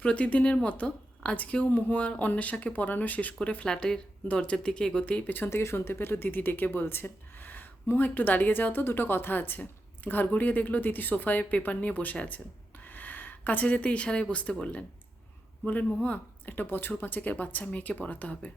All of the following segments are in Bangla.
প্রতিদিনের মতো আজকেও মহুয়ার অন্বেষাকে পড়ানো শেষ করে ফ্ল্যাটের দরজার দিকে এগোতেই পেছন থেকে শুনতে পেল দিদি ডেকে বলছেন মহুয়া একটু দাঁড়িয়ে যাও তো, দুটো কথা আছে। ঘর ঘুরিয়ে দেখল দিদি সোফায় পেপার নিয়ে বসে আছেন। কাছে যেতে ইশারায় বসতে বললেন বললেন মহুয়া একটা বছর পাঁচেকের বাচ্চা মেয়েকে পড়াতে হবে।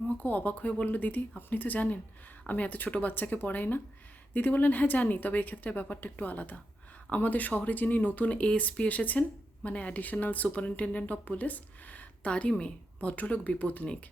মহুয়া খুব অবাক হয়ে বলল, দিদি, আপনি তো জানেন, আমি এত ছোট বাচ্চাকে পড়াই না। দিদি বললেন হ্যাঁ জানি, তবে এক্ষেত্রে ব্যাপারটা একটু আলাদা। আমাদের শহরে যিনি নতুন এএসপি এসেছেন মানে অ্যাডিশনাল সুপারিনটেন্ডেন্ট অফ পুলিশ তারই মেয়ে, ভদ্রলোক বিপদনিক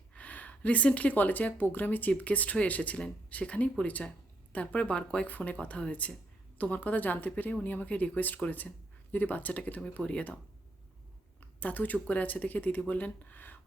রিসেন্টলি কলেজে এক প্রোগ্রামে চিফ গেস্ট হয়ে এসেছিলেন, সেখানেই পরিচয়। তারপরে বার কয়েক ফোনে কথা হয়েছে। তোমার কথা জানতে পেরে উনি আমাকে রিকোয়েস্ট করেছেন, যদি বাচ্চাটাকে তুমি পড়িয়ে দাও। তাতেও চুপ করে আছে দেখে দিদি বললেন,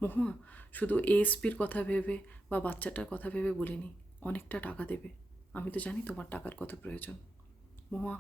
মহুয়া, শুধু এএসপির কথা ভেবে বা বাচ্চাটার কথা ভেবে বলিনি, অনেকটা টাকা দেবে। আমি তো জানি তোমার টাকার কত প্রয়োজন। মহুয়া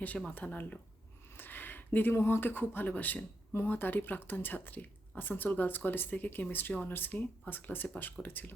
হেসে মাথা নাড়ল। দিদি মহুয়াকে খুব ভালোবাসেন। মহুয়া তারই প্রাক্তন ছাত্রী। আসানসোল গার্লস কলেজ থেকে কেমিস্ট্রি অনার্স নিয়ে ফার্স্ট ক্লাসে পাশ করেছিল।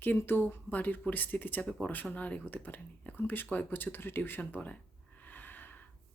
কিন্তু বাড়ির পরিস্থিতি চাপে পড়াশোনা আর এগোতে পারেনি। এখন বেশ কয়েক বছর ধরে টিউশন পড়ায়।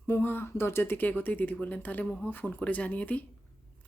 মহুয়া দরজার দিকে এগোতেই দিদি বললেন, তাহলে মহুয়া ফোন করে জানিয়ে দিই।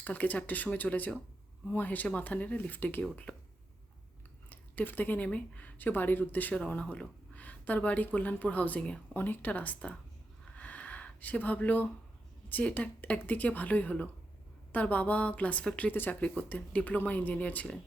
কালকে চারটের সময় চলে যাও। মহুয়া হেসে মাথা নেড়ে লিফটে গিয়ে উঠল। লিফট থেকে নেমে সে বাড়ির উদ্দেশ্যে রওনা হলো। তার বাড়ি কল্যাণপুর হাউজিংয়ে। অনেকটা রাস্তা। সে ভাবলো যে এটা একদিকে ভালোই হলো। তার বাবা গ্লাস ফ্যাক্টরিতে চাকরি করতেন, ডিপ্লোমা ইঞ্জিনিয়ার ছিলেন।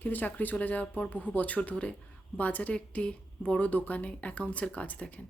কিন্তু চাকরি চলে যাওয়ার পর বহু বছর ধরে বাজারে একটি বড় দোকানে অ্যাকাউন্টসের কাজ দেখেন।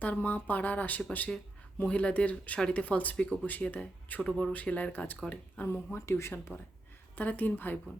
তার মা পাড়ার আশেপাশে মহিলাদের শাড়িতে ফলস পিকো বসিয়ে দেয়, ছোট বড় সেলাইয়ের কাজ করে আর মহুয়া টিউশন পড়ায়। তারা তিন ভাই বোন।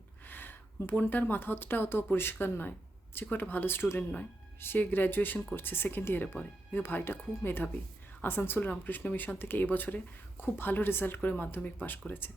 বোনটার মাথা অতটা অত পরিষ্কার নয় খুব একটা ভালো স্টুডেন্ট নয়। সে গ্র্যাজুয়েশন করছে সেকেন্ড ইয়ারে পড়ে। কিন্তু ভাইটা খুব মেধাবী। আসানসোল রামকৃষ্ণ মিশন থেকে এই বছরে খুব ভালো রেজাল্ট করে মাধ্যমিক পাশ করেছে।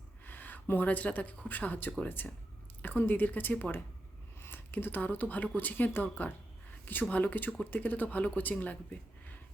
মহারাজরা তাকে খুব সাহায্য করেছে এখন দিদির কাছেই পড়ে। কিন্তু তারও তো ভালো কোচিংয়ের দরকার। কিছু ভালো কিছু করতে গেলে তো ভালো কোচিং লাগবে।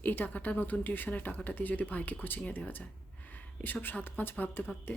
এই টাকাটা নতুন টিউশনের টাকাটা দিয়ে যদি ভাইকে কোচিংয়ে দেওয়া যায়। এসব সাত পাঁচ ভাবতে ভাবতে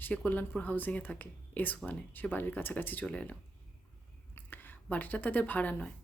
সে কল্যাণপুর হাউজিংয়ে থাকে এস ওয়ানে সে বাড়ির কাছাকাছি চলে এলো। বাড়িটা তাদের ভাড়া নয়।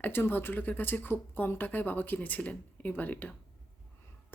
একজন ভদ্রলোকের কাছে খুব কম টাকায় বাবা কিনেছিলেন এই বাড়িটা।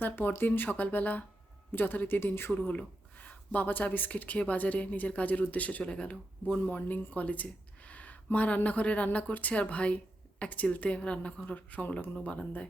তার পরদিন সকালবেলা যথারীতি দিন শুরু হলো। বাবা চা বিস্কিট খেয়ে বাজারে নিজের কাজের উদ্দেশ্যে চলে গেল। বোন মর্নিং কলেজে। মা রান্নাঘরে রান্না করছে আর ভাই এক চিলতে রান্নাঘর সংলগ্ন বারান্দায়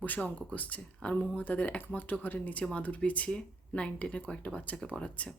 বসে অঙ্ক কষছে আর মহুয়া তাদের একমাত্র ঘরের নিচে মাদুর বিছিয়ে নাইন টেনে কয়েকটা বাচ্চাকে পড়াচ্ছে।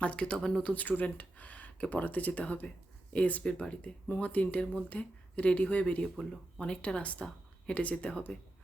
আজকে তো আবার নতুন স্টুডেন্টকে পড়াতে যেতে হবে এএসপির বাড়িতে। মহুয়া তিনটের মধ্যে রেডি হয়ে বেরিয়ে পড়ল। অনেকটা রাস্তা হেঁটে যেতে হবে।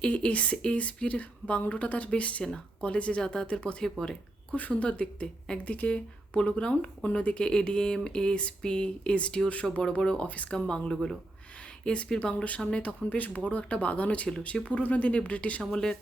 এই এস এসপির বাংলোটা তার বেশ চেনা কলেজে যাতায়াতের পথে পড়ে। খুব সুন্দর দেখতে। একদিকে পোলো গ্রাউন্ড অন্যদিকে এডিএম এএসপি এসডিওর সব বড় বড় অফিস কাম বাংলোগুলো। এসপির বাংলোর সামনে তখন বেশ বড় একটা বাগানও ছিল। সে পুরনো দিনে ব্রিটিশ আমলের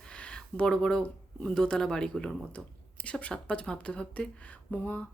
বড় বড় দোতলা বাড়িগুলোর মতো। এসব সাত পাঁচ ভাবতে ভাবতে মহা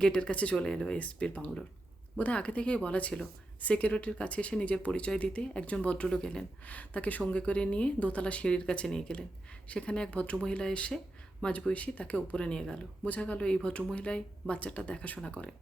গেটের কাছে চলে এলো এসপির বাংলোর। বোধহয় আগে থেকেই বলা ছিল সিকিউরিটির কাছে এসে নিজের পরিচয় দিতে একজন ভদ্রলোক এলেন। তাকে সঙ্গে করে নিয়ে দোতলা সিঁড়ির কাছে নিয়ে গেলেন। সেখানে এক ভদ্রমহিলা এসে মাঝবয়সী তাকে উপরে নিয়ে গেল। বোঝা গেল এই ভদ্রমহিলাই বাচ্চাটা দেখাশোনা করেন।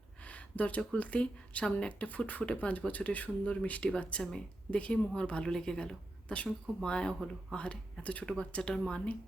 দরজা খুলতেই সামনে একটা ফুটফুটে পাঁচ বছরের সুন্দর মিষ্টি বাচ্চা মেয়ে। দেখেই মোহর ভালো লেগে গেল। তার সঙ্গে খুব মায়াও হলো। আহারে, এত ছোট বাচ্চাটার মা নেই।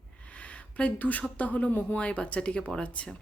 প্রায় দু সপ্তাহ হলো মহুয়া এই বাচ্চাটিকে পড়াচ্ছে।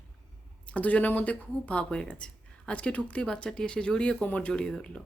দুজনের মধ্যে খুব ভাব হয়ে গেছে। আজকে ঢুকতেই বাচ্চাটি এসে জড়িয়ে কোমর জড়িয়ে ধরলো।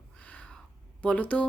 বলো তো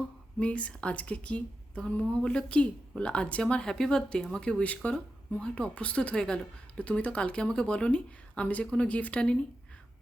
মিস, আজকে কি? তখন মোহা বলল, কি? বলল, আজ যে আমার হ্যাপি বার্থডে আমাকে উইশ করো। মোহা একটু অপ্রস্তুত হয়ে গেল তুমি তো কালকে আমাকে বলনি, আমি যে কোনো গিফট আনিনি।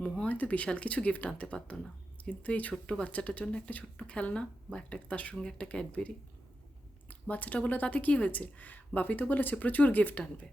মোহা হয়তো বিশাল কিছু গিফট আনতে পারতো না, কিন্তু এই ছোট্ট বাচ্চাটার জন্য একটা ছোট্ট খেলনা বা একটা, তার সঙ্গে একটা ক্যাডবেরি বাচ্চাটা বলল, তাতে কি হয়েছে? বাপি তো বলেছে, প্রচুর গিফট আনবে।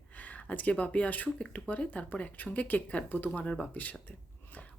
আজকে বাপি আসুক একটু পরে, তারপর একসঙ্গে কেক কাটবো তোমার আর বাপির সাথে।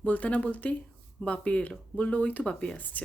বলতে না বলতেই বাপি এলো, বলল, ওই তো বাপি আসছে।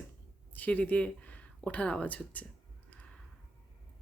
সিঁড়ি দিয়ে ওঠার আওয়াজ হচ্ছে।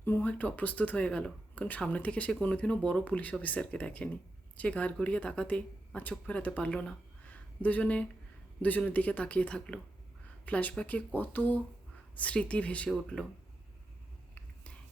মুহ একটু অপ্রস্তুত হয়ে গেল, কারণ সামনে থেকে সে কোনোদিনও বড় পুলিশ অফিসারকে দেখেনি। সে ঘাড় গড়িয়ে তাকাতেই আর চোখ ফেরাতে পারল না। দুজনে, দুজনের দিকে তাকিয়ে থাকল। ফ্ল্যাশব্যাকে কত স্মৃতি ভেসে উঠল।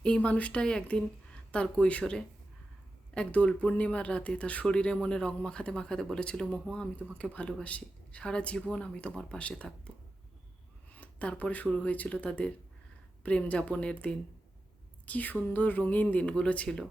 এই মানুষটাই একদিন তার কৈশোরে, এক দোল পূর্ণিমার রাতে তার শরীরে মনে রং মাখাতে মাখাতে বলেছিল মহুয়া আমি তোমাকে ভালোবাসি। সারা জীবন আমি তোমার পাশে থাকব। তারপরে শুরু হয়েছিল তাদের প্রেম যাপনের দিন। কি সুন্দর রঙিন দিনগুলো ছিল।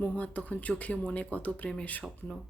মহুয়ার তখন চোখে মনে কত প্রেমের স্বপ্ন।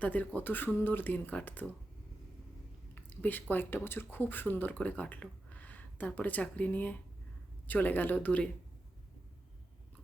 তাদের কত সুন্দর দিন কাটতো। বেশ কয়েকটা বছর খুব সুন্দর করে কাটলো। তারপরে চাকরি নিয়ে চলে গেল দূরে।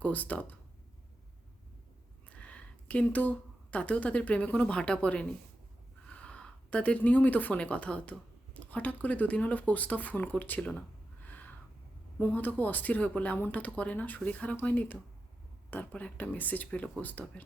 কৌস্তব। কিন্তু তাতেও তাদের প্রেমে কোনো ভাটা পড়েনি। তাদের নিয়মিত ফোনে কথা হতো। হঠাৎ করে দুদিন হলো কৌস্তব ফোন করছিল না। মহুয়া তো খুব অস্থির হয়ে পড়ল, এমনটা তো করে না, শরীর খারাপ হয়নি তো? তারপরে একটা মেসেজ পেল কৌস্তবের।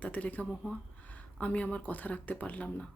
তাতে লেখা, মহুয়া, আমি আমার কথা রাখতে পারলাম না।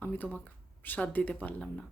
আমি তোমাকে সাথ দিতে পারলাম না।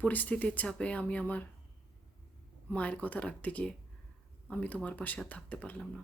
পরিস্থিতির চাপে আমি আমার মায়ের কথা রাখতে গিয়ে আমি তোমার পাশে আর থাকতে পারলাম না।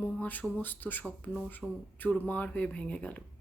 মহুয়ার সমস্ত স্বপ্ন চুরমার হয়ে ভেঙে গেল।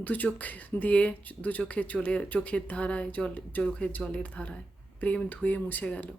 দু চোখ দিয়ে দু চোখে চলে, চোখের ধারায় জল, চোখের জলের ধারায় প্রেম ধুয়ে মুছে গেল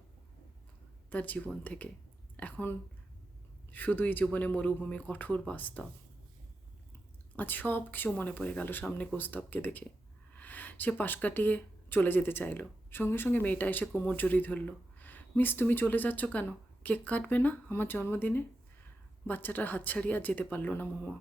তার জীবন থেকে। এখন শুধুই জীবনে মরুভূমি কঠোর বাস্তব। আজ সব কিছু মনে পড়ে গেল সামনে প্রস্তাবকে দেখে। সে পাশ কাটিয়ে চলে যেতে চাইলো। সঙ্গে সঙ্গে মেয়েটা এসে কোমর জড়িয়ে ধরলো। মিস, তুমি চলে যাচ্ছ কেন? কেক কাটবে না আমার জন্মদিনে? বাচ্চাটার হাত ছাড়িয়ে আর যেতে পারল না মহুয়া।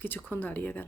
কিছুক্ষণ দাঁড়িয়ে গেল।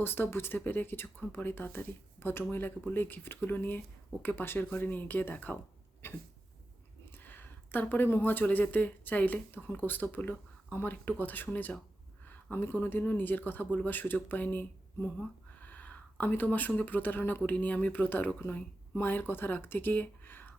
কৌস্তব বুঝতে পেরে কিছুক্ষণ পরে তাড়াতাড়ি ভদ্রমহিলাকে বললে এই গিফটগুলো নিয়ে ওকে পাশের ঘরে নিয়ে গিয়ে দেখাও। তারপরে মহুয়া চলে যেতে চাইলে তখন কৌস্তব বলল, আমার একটু কথা শুনে যাও। আমি কোনোদিনও নিজের কথা বলবার সুযোগ পাইনি, মহুয়া। আমি তোমার সঙ্গে প্রতারণা করিনি, আমি প্রতারক নই। মায়ের কথা রাখতে গিয়ে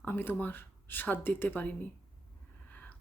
আমি তোমার সাথ দিতে পারিনি।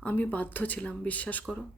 আমি বাধ্য ছিলাম, বিশ্বাস করো।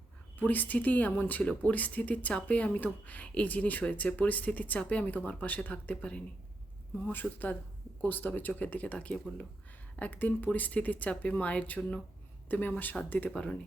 পরিস্থিতিই এমন ছিল, পরিস্থিতির চাপে আমি তো, এই জিনিস হয়েছে, পরিস্থিতির চাপে আমি তোমার পাশে থাকতে পারিনি। মহা তার কৌস্তবের চোখের দিকে তাকিয়ে বলল, একদিন পরিস্থিতির চাপে মায়ের জন্য তুমি আমার সাথ দিতে পারোনি।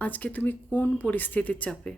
আজকে তুমি কোন পরিস্থিতির চাপে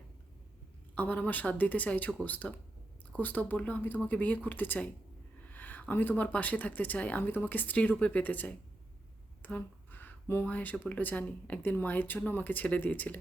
আবার আমার সাথ দিতে চাইছো কৌস্তব? কৌস্তব বলল, আমি তোমাকে বিয়ে করতে চাই। আমি তোমার পাশে থাকতে চাই। আমি তোমাকে স্ত্রী রূপে পেতে চাই। তখন মৌহা এসে বলল, জানি, একদিন মায়ের জন্য আমাকে ছেড়ে দিয়েছিলে।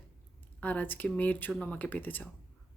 আর আজকে মেয়ের জন্য আমাকে পেতে চাও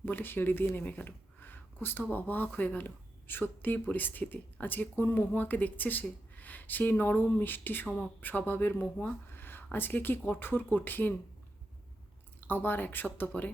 বলে সিঁড়ি দিয়ে নেমে গেল। কৌস্তব অবাক হয়ে গেল। সত্যিই পরিস্থিতি। আজকে কোন মহুয়াকে দেখছে সে? সেই নরম, মিষ্টি স্বভাবের মহুয়া আজকে কি কঠোর, কঠিন? আবার এক সপ্তাহ পরে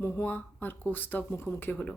মহুয়া আর কৌস্তব মুখোমুখি হলো।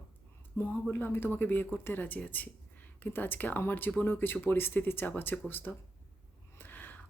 মহুয়া বলল, আমি তোমাকে বিয়ে করতে রাজি আছি, কিন্তু আজকে আমার জীবনেও কিছু পরিস্থিতির চাপ আছে কৌস্তব।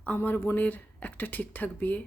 আমার বোনের একটা ঠিকঠাক বিয়ে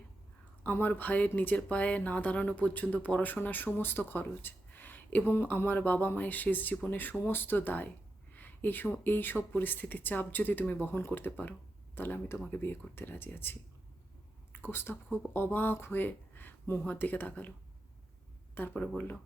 আমার ভাইয়ের নিজের পায়ে না দাঁড়ানো পর্যন্ত পড়াশোনার সমস্ত খরচ এবং আমার বাবা মায়ের শেষ জীবনের সমস্ত দায়। এই এই সব পরিস্থিতির চাপ যদি তুমি বহন করতে পারো, তাহলে আমি তোমাকে বিয়ে করতে রাজি আছি। কোস্তাব খুব অবাক হয়ে মহুয়ার দিকে তাকালো। তারপরে বলল,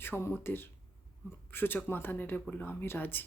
সম্মতির সূচক মাথা নেড়ে বলল, আমি রাজি।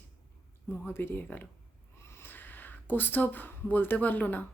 মহুয়া বেরিয়ে গেল। কোস্তব বলতে পারল না,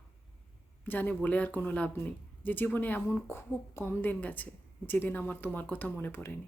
জানে বলে আর কোনো লাভ নেই। যে জীবনে এমন খুব কম দিন গেছে যেদিন আমার তোমার কথা মনে পড়েনি।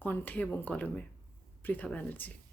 কণ্ঠে এবং কলমে পৃথা ব্যানার্জি